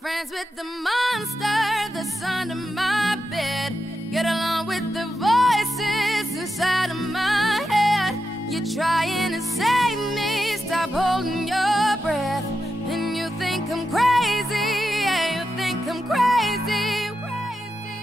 Friends with the monster that's under my bed. Get along with the voices inside of my head. You're trying to save me, stop holding your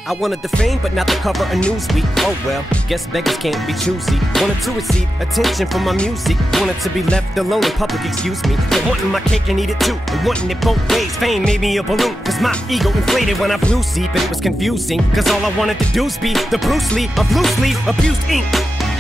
I wanted the fame, but not the cover of Newsweek. Oh well, guess beggars can't be choosy. Wanted to receive attention from my music. Wanted to be left alone in public, excuse me. But wanting my cake and eat it too. And wanting it both ways. Fame made me a balloon. Cause my ego inflated when I flew see, but it was confusing. Cause all I wanted to do was be the Bruce Lee of loose leaf, abused ink.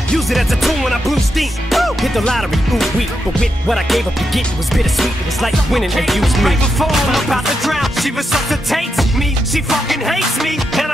Use it as a tool when I blew steam. Woo! Hit the lottery, ooh wee. But with what I gave up to get, it was bittersweet. It was like winning and used me. Right before I'm about to drown, she resuscitates me. She fucking hates me, and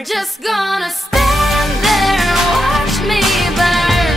own. Just gonna stand there and watch me burn.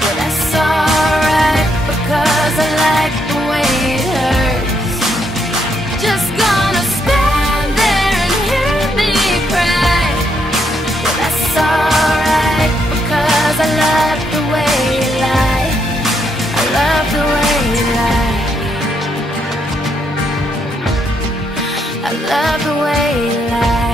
But that's alright because I like the way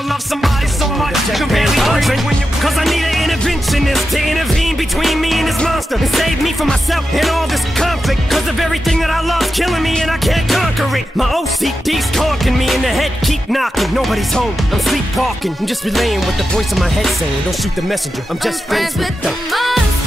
Ever love somebody so much you can barely breathe when you Cause I need an interventionist to intervene between me and this monster and save me from myself and all this conflict. Cause of everything that I love's killing me and I can't conquer it. My OCD's talking me in the head, keep knocking. Nobody's home, I'm sleepwalking. I'm just relaying what the voice in my head saying. Don't shoot the messenger, I'm just I'm friends, with the the. monster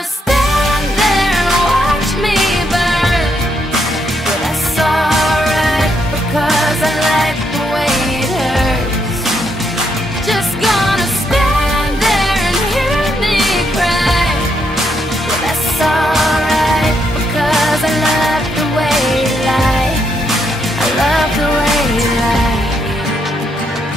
Gonna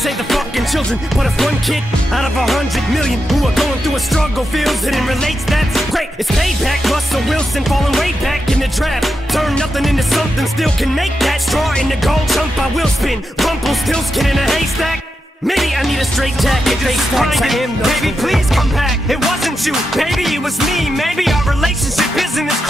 save the fucking children, but if one kid out of a hundred million who are going through a struggle feels it and relates, that's great. It's payback. Russell Wilson falling way back in the draft. Turn nothing into something, still can make that straw in the gold jump. I will spin. Rumple still skin in a haystack. Maybe I need a straight jacket. Face Find I it. am Baby, please come back. It wasn't you, baby, it was me. Maybe our relationship isn't as